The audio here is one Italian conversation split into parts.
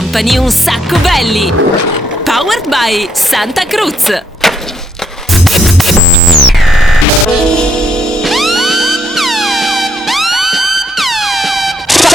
Company un sacco belli. Powered by Santa Cruz.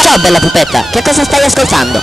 Ciao bella pupetta, che cosa stai ascoltando?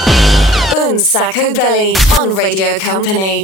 Un sacco belly on Radio Company.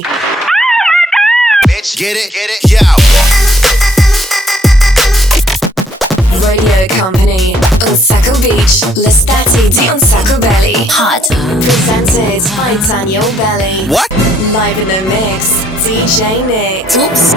Bitch, get it, get it, yo. Radio Company. Un sacco beach. L'estati di Un sacco belly. Hot. Presented by Daniel Belly. What? Live in the mix. DJ Nick. Oops.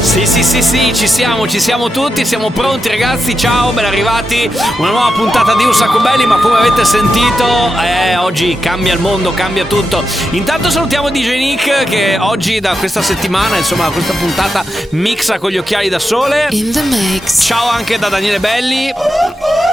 Sì, sì, sì, sì, ci siamo, ci siamo tutti, siamo pronti ragazzi, ciao, ben arrivati. Una nuova puntata di Un Sacco Belli, ma come avete sentito, eh, oggi cambia il mondo, cambia tutto. Intanto salutiamo DJ Nick che oggi da questa settimana, insomma, questa puntata mixa con gli occhiali da sole. In the mix. Ciao anche da Daniele Belli.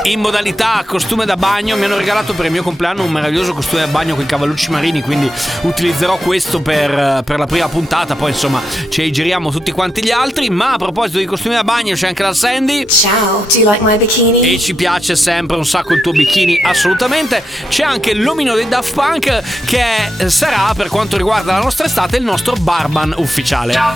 In modalità costume da bagno, mi hanno regalato per il mio compleanno un meraviglioso costume da bagno con i cavallucci marini, quindi utilizzerò questo per, per la prima puntata, poi insomma ci giriamo tutti quanti gli altri, ma a proposito di costumi da bagno c'è anche la Sandy. Ciao. Do you like my bikini? E ci piace sempre un sacco il tuo bikini, assolutamente. C'è anche l'omino dei Daft Punk che sarà, per quanto riguarda la nostra estate, il nostro barman ufficiale. Ciao a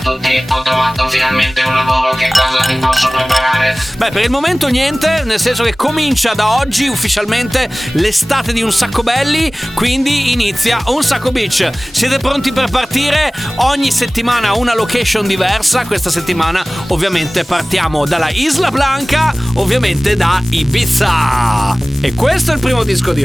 tutti, ho trovato finalmente un lavoro, che cosa vi posso preparare? Beh, per il momento niente, nel senso che comincia da oggi ufficialmente l'estate di Un Sacco Belli, quindi inizia Un Sacco Beach. Siete pronti per partire? Ogni settimana una location diversa, questa settimana ovviamente partiamo dalla Isla Blanca, ovviamente da Ibiza. E questo è il primo disco di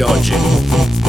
oggi.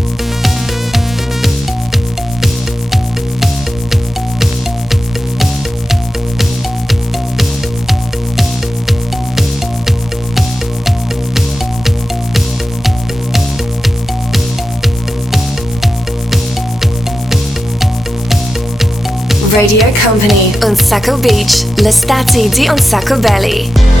Radio Company. Un sacco beach. L'estati di Un sacco belly.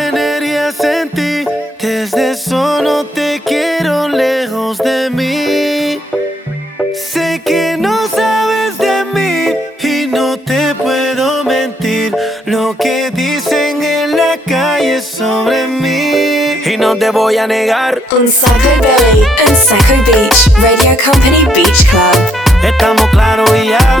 Te voy a negar. On Sacco Belly and Sacco Beach, Radio Company Beach Club. Estamos claros y ya.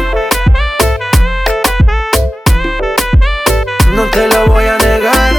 No te lo voy a negar.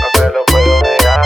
No te lo puedo negar.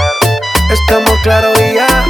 Estamos claros y ya.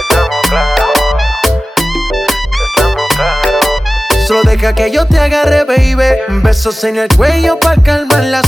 Estamos claros. Estamos claros. Solo deja que yo te agarre, baby. Besos en el cuello pa' la.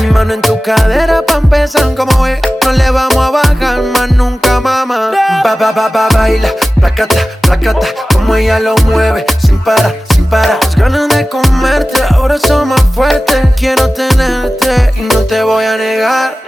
Mi mano en tu cadera pa' empezar como es. No le vamos a bajar más nunca, mamá. Ba, ba, ba, ba, baila. Placata, placata. Como ella lo mueve. Sin parar, sin parar. Las ganas de comerte ahora son más fuertes. Quiero tenerte y no te voy a negar.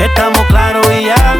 Estamos claros y ya.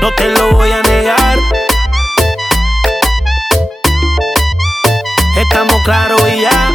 No te lo voy a negar. Estamos claros y ya.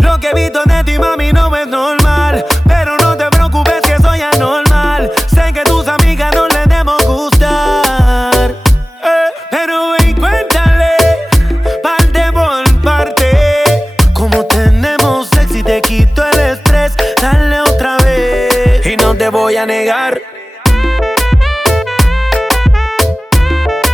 Lo que he visto de ti, mami, no es normal. Pero no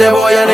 te voy a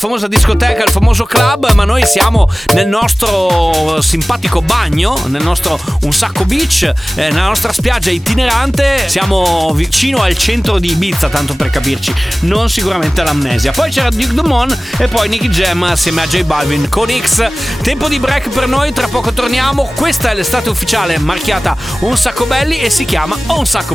famosa discoteca, il famoso club, ma noi siamo nel nostro simpatico bagno, nel nostro Un Sacco Beach, eh, nella nostra spiaggia itinerante, siamo vicino al centro di Ibiza, tanto per capirci, non sicuramente all'Amnesia. Poi c'era Duke Dumont e poi Nicky Jam assieme a J Balvin con X. Tempo di break per noi, tra poco torniamo. Questa è l'estate ufficiale marchiata Un Sacco Belli e si chiama Un Sacco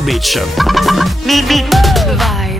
Beach. Vai,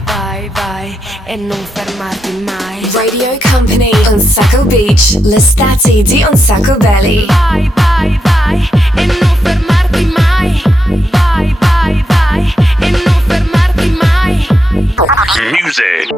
vai, vai e non fermarti mai. Radio Company on Sacco Beach, l'estate di Un Sacco Belly. Vai, vai, vai e non fermarti mai. Vai, vai, vai e non fermarti mai. Music.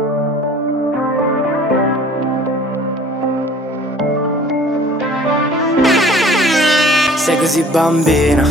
Sei così bambina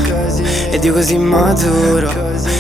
ed io così maturo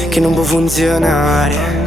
che non può funzionare.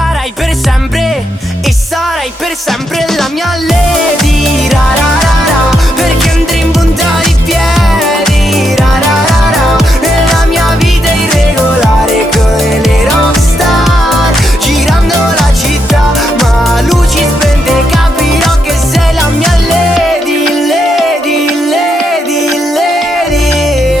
per sempre e sarai per sempre la mia lady. Ra, ra, ra, ra perché andrei in punta di piedi. Ra, ra, ra, ra, nella mia vita irregolare come le rockstar, girando la città, ma luci spente capirò che sei la mia lady, lady, lady, lady.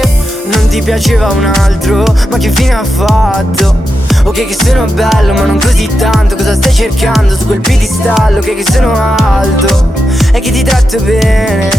Non ti piaceva un altro, ma che fine ha fatto? Ok che sono bello ma non così tanto. Cosa stai cercando su quel piedistallo? Ok che sono alto E che ti tratto bene.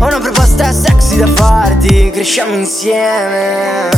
Ho una proposta sexy da farti Cresciamo insieme.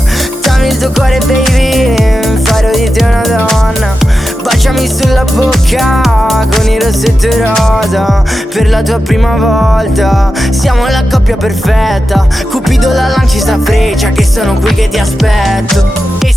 Dammi il tuo cuore baby Farò di te una donna. Baciami sulla bocca con il rossetto rosa. Per la tua prima volta Siamo la coppia perfetta. Cupido la lanci sta freccia Che sono qui che ti aspetto. E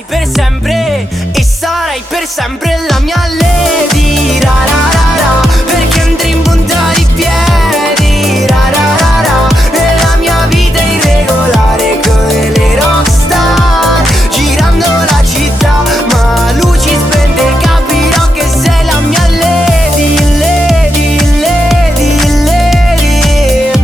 sarai per sempre E sarai per sempre la mia lady. Ra ra ra ra Perché entri in punta di piedi. Ra ra ra ra Nella mia vita irregolare come le rockstar Girando la città ma luci spente capirò che sei la mia lady Lady, lady, lady.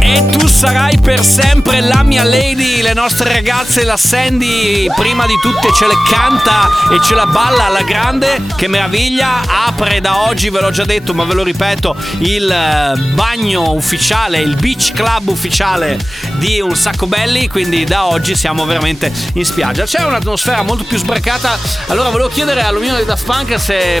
E tu sarai per sempre la mia lady. Le nostre ragazze, la Sandy, prima di tutte ce le canta e ce la balla alla grande. Che meraviglia! Apre da oggi, ve l'ho già detto, ma ve lo ripeto, il eh, bagno ufficiale, il beach club ufficiale di Un Sacco Belli. Quindi da oggi siamo veramente in spiaggia. C'è un'atmosfera molto più sbracata. Allora volevo chiedere all'Unione dei Daft Punk se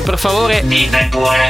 per favore.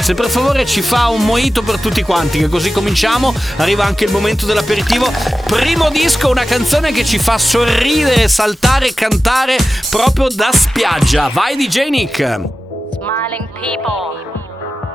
Se per favore ci fa un mojito per tutti quanti, che così cominciamo. Arriva anche il momento dell'aperitivo. Primo disco, una canzone che ci fa sorridere, saltare e cantare proprio da spiaggia. Vai DJ Nick. Smiling people,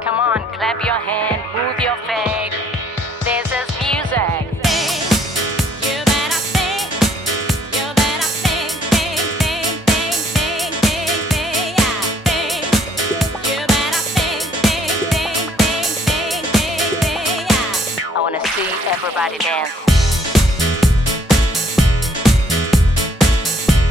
come on, clap your hand, move your feet. This is music. You better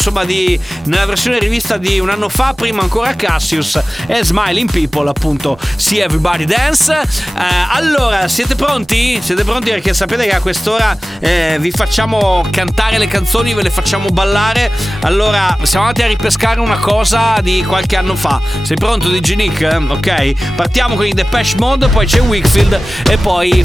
insomma di, nella versione rivista di un anno fa, prima ancora Cassius e Smiling People, appunto, See Everybody Dance. Eh, allora, siete pronti? Siete pronti perché sapete che a quest'ora eh, vi facciamo cantare le canzoni, ve le facciamo ballare. Allora, siamo andati a ripescare una cosa di qualche anno fa. Sei pronto DJ Nick? Ok, partiamo con i Depeche Mode, poi c'è Wickfield e poi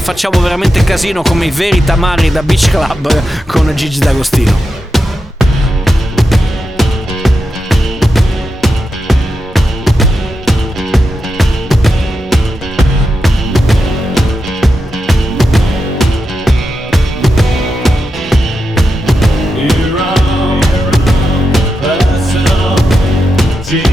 facciamo veramente casino come i veri tamari da Beach Club con Gigi D'Agostino.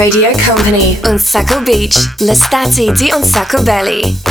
Radio Company, Un Sacco Beach, L'Estati di Un Sacco Belly.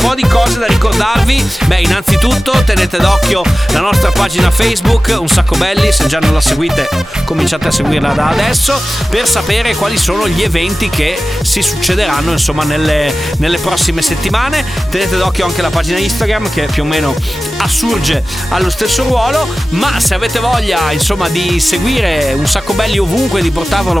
Di cose da ricordarvi. Beh, innanzitutto tenete d'occhio la nostra pagina Facebook, un sacco belli. Se già non la seguite, cominciate a seguirla da adesso per sapere quali sono gli eventi che si succederanno, insomma, nelle, nelle prossime settimane. Tenete d'occhio anche la pagina Instagram che più o meno assurge allo stesso ruolo. Ma se avete voglia, insomma, di seguire un sacco belli ovunque, di portarvelo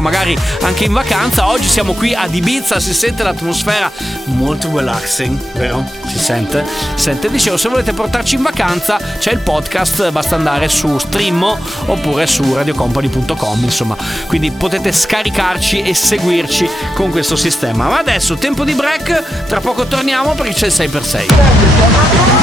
magari anche in vacanza, oggi siamo qui ad Ibiza, si sente l'atmosfera molto relaxing, vero? Si sente? Sente, dicevo, se volete portarci in vacanza c'è il podcast, basta andare su Streammo oppure su radiocompany.com, insomma, quindi potete scaricarci e seguirci con questo sistema. Ma adesso tempo di break, tra poco torniamo perché c'è il 6x6.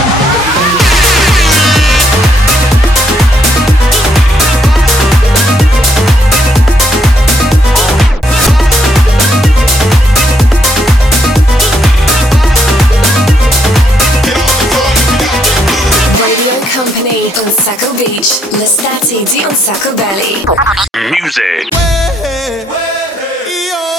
Music.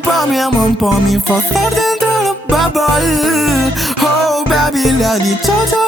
Po' mi ama, un po' mi fa star dentro la bubble. Oh baby, lei dice ciao ciao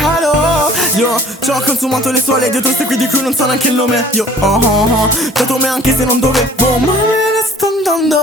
hello Io ci ho consumato le suole dietro queste qui di cui non so neanche il nome. Io oh oh oh, dato me anche se non dovevo Ma me ne sto andando.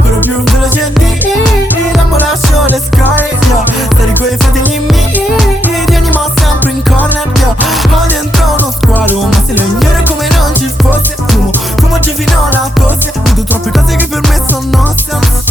Quello più veloce di Lambo lascio le sky yeah. Stare con i fratelli miei Ti animo sempre in corner yeah. Ho dentro uno squalo Ma se lo ignori è come non ci fosse Fumo, fumo ci fino alla tosse. Vedo troppe cose che per me sono nonsense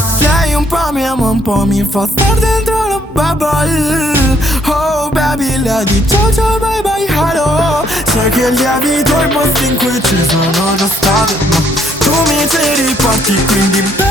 mi ama, un po' mi fa star dentro la bubble. Oh baby, lei dice ciao ciao bye bye hello. Sai che lievito i posti in cui ci sono già stato Ma tu mi ci riporti quindi bella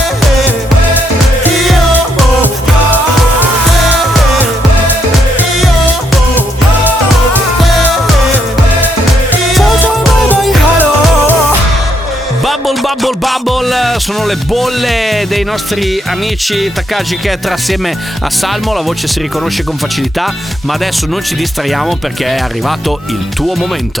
le bolle dei nostri amici Takagi Ketra assieme a Salmo, la voce si riconosce con facilità, ma adesso non ci distraiamo perché è arrivato il tuo momento.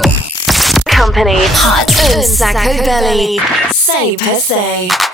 Company Hot un sacco belly. Say per say.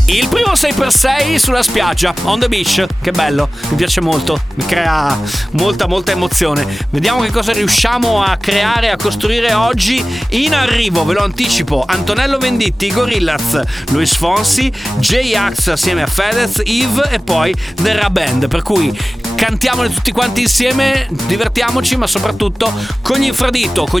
Il primo 6x6 sulla spiaggia, on the beach, che bello, mi piace molto, mi crea molta molta emozione. Vediamo che cosa riusciamo a creare, a costruire oggi. In arrivo, ve lo anticipo, Antonello Venditti, Gorillaz, Luis Fonsi, J-Ax assieme a Fedez, Eve e poi The Ra Band, per cui cantiamole tutti quanti insieme, divertiamoci, ma soprattutto con gli infradito, con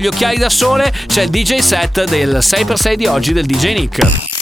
gli occhiali da sole, c'è il DJ set del 6x6 di oggi del DJ Nick.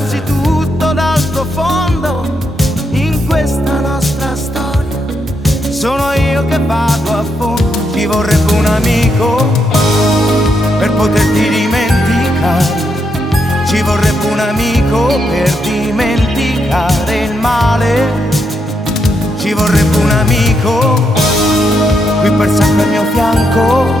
Fianco.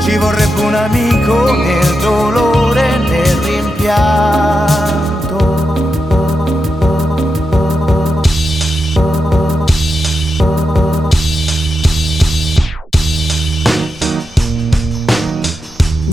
Ci vorrebbe un amico nel dolore, nel rimpianto.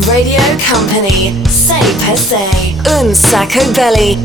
Radio Company. Say per se. Un sacco belly.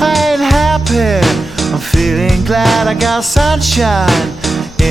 I ain't happy. I'm feeling glad I got sunshine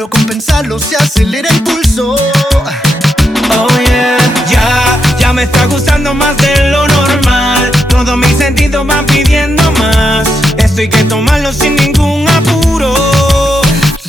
Solo con pensarlo se acelera el pulso. Oh yeah, ya, ya me está gustando más de lo normal. Todos mis sentidos van pidiendo más. Esto hay que tomarlo sin ningún apuro.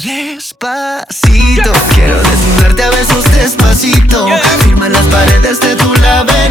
Despacito, quiero desnudarte a besos despacito. Firma las paredes de tu laberinto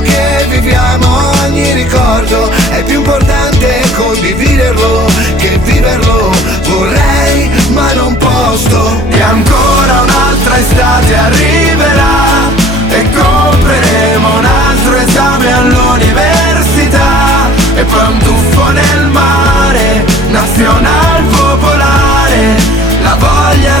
che viviamo, ogni ricordo è più importante condividerlo che viverlo. Vorrei, ma non posso. E ancora un'altra estate arriverà e compreremo un altro esame all'università e poi un tuffo nel mare, nazional popolare, la voglia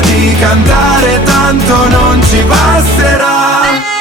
di cantare tanto non ci basterà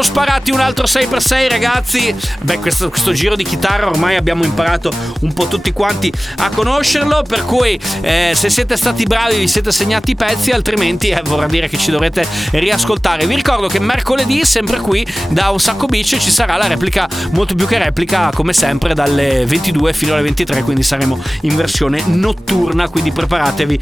siamo sparati un altro 6x6 ragazzi. Beh, questo, questo, giro di chitarra ormai abbiamo imparato un po' tutti quanti a conoscerlo, per cui eh, se siete stati bravi vi siete segnati i pezzi, altrimenti eh, vorrà dire che ci dovrete riascoltare. Vi ricordo che mercoledì, sempre qui, da un sacco bici ci sarà la replica, molto più che replica, come sempre, dalle 22 fino alle 23, quindi saremo in versione notturna, quindi preparatevi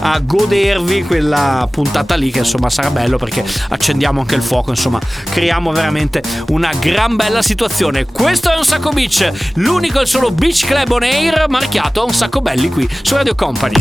a godervi quella puntata lì che insomma sarà bello perché accendiamo anche il fuoco, insomma creiamo veramente veramente una gran bella situazione. Questo è Un Sacco Beach, l'unico e solo Beach Club on Air marchiato a Un Sacco Belli qui su Radio Company.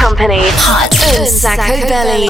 Company. Hot. Un Sacco Belli.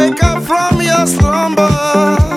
wake up from your slumber.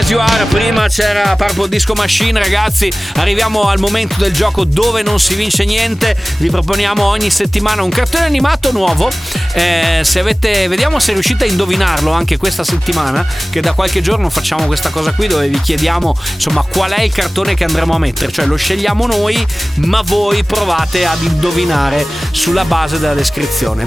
As You Are, prima c'era Purple Disco Machine, ragazzi, arriviamo al momento del gioco dove non si vince niente, vi proponiamo ogni settimana un cartone animato nuovo, Eh, se avete, vediamo se riuscite a indovinarlo anche questa settimana, che da qualche giorno facciamo questa cosa qui dove vi chiediamo insomma qual è il cartone che andremo a mettere, cioè lo scegliamo noi, ma voi provate ad indovinare sulla base della descrizione.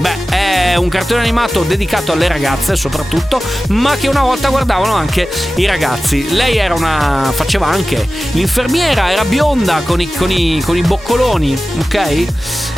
Beh, è un cartone animato dedicato alle ragazze soprattutto, ma che una volta guardavano anche i ragazzi. Lei era una. faceva anche l'infermiera, era bionda con i, con i- con i boccoloni, ok?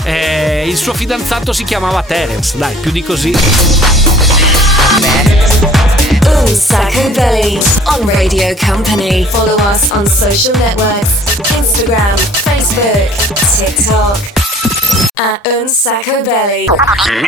Eh, il suo fidanzato si chiamava Terence, dai, più di così. Un Sacco Belly on Radio Company. Follow us on social networks Instagram, Facebook, TikTok. At Un Sacco Belly.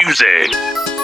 Music.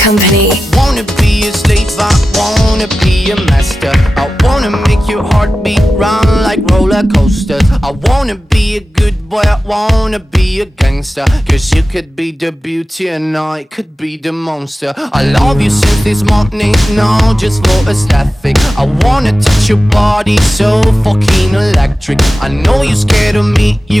Company. wanna be a slave, I wanna be a master. I wanna make your heartbeat run like roller coasters. I wanna be a good boy, I wanna be a gangster. Cause you could be the beauty and I could be the monster. I love you since this morning, no, just for aesthetic. I wanna touch your body so fucking electric. I know you're scared of me, you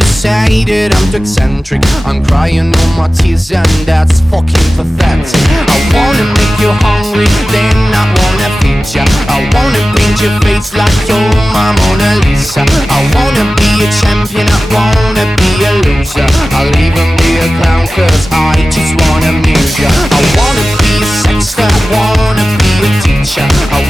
say that I'm too eccentric. I'm crying all my tears and that's fucking pathetic. I wanna make you hungry, then I wanna feed ya. I wanna paint your face like you're Mona Lisa. I wanna be a champion, I wanna be a loser. I'll even be a clown cause I just wanna amuse ya. I wanna be a sexter, wanna be a teacher. I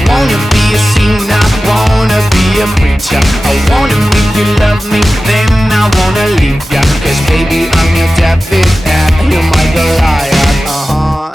wanna be a singer, I wanna be a preacher. I wanna make you love me, then I wanna leave ya. Cause baby, I'm your David and you're my Goliath. Uh-huh.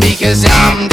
Because I'm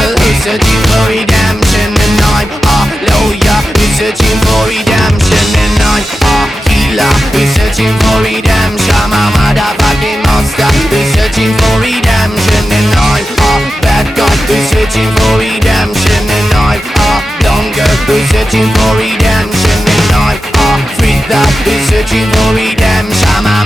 devil is searching for redemption And I'm a lawyer who's searching for redemption And I'm a healer who's searching for redemption. I'm a motherfucking monster who's searching for redemption And I'm a bad guy who's searching for redemption And I'm a longer who's searching for redemption And I'm a freezer who's searching for redemption. I'm a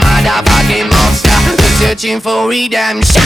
motherfucking monster who's searching for redemption.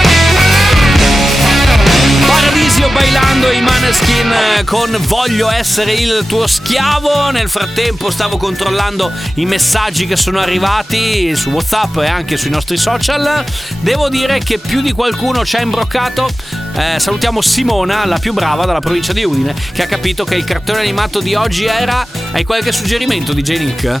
Con Voglio essere il tuo schiavo. Nel frattempo stavo controllando i messaggi che sono arrivati su WhatsApp e anche sui nostri social. Devo dire che più di qualcuno ci ha imbroccato. Eh, salutiamo Simona, la più brava dalla provincia di Udine, che ha capito che il cartone animato di oggi era. Hai qualche suggerimento, DJ Nick?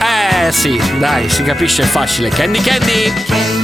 Eh sì, dai, si capisce, è facile. Candy Candy!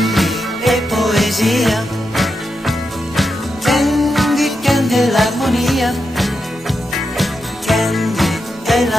e poesia.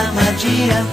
La magia.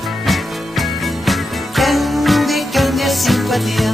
Candy, Candy è simpatia.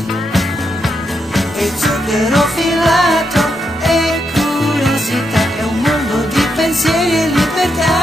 E zucchero filato e curiosità. È un mondo di pensieri e libertà.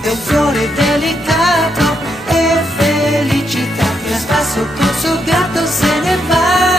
È un fiore delicato e felicità. Che a spasso col suo gatto se ne va.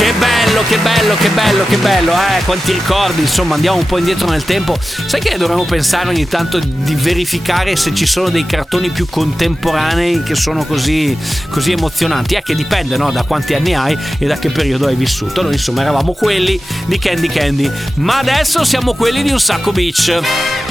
Che bello, che bello, che bello, che bello, eh, quanti ricordi, insomma, andiamo un po' indietro nel tempo. Sai che dovremmo pensare ogni tanto di verificare se ci sono dei cartoni più contemporanei che sono così, così emozionanti? È che dipende, no, da quanti anni hai e da che periodo hai vissuto. Noi, insomma, eravamo quelli di Candy Candy, ma adesso siamo quelli di un sacco beach.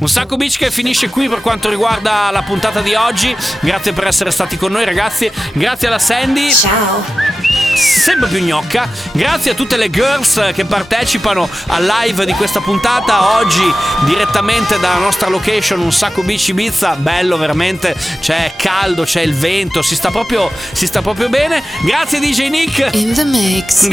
Un sacco beach che finisce qui per quanto riguarda la puntata di oggi. Grazie per essere stati con noi, ragazzi. Grazie alla Sandy. Ciao. Sempre più gnocca. Grazie a tutte le girls che partecipano al live di questa puntata. Oggi direttamente dalla nostra location, un sacco beach Ibiza. Bello veramente. C'è caldo, c'è il vento. Si sta proprio, si sta proprio bene. Grazie DJ Nick. In the mix.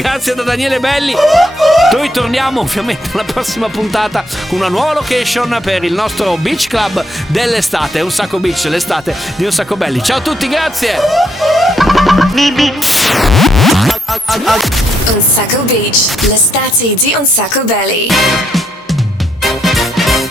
Grazie da Daniele Belli. Noi torniamo ovviamente alla prossima puntata con una nuova location per il nostro beach club dell'estate. Un sacco beach, l'estate di un sacco belli. Ciao a tutti, grazie. Un sacco beach, l'estate di Un sacco belly.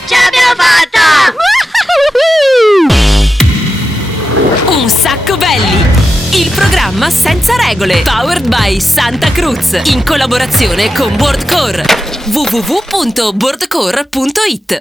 Ce l'abbiamo fatta! Un sacco belli! Il programma senza regole. Powered by Santa Cruz. In collaborazione con Boardcore. www.boardcore.it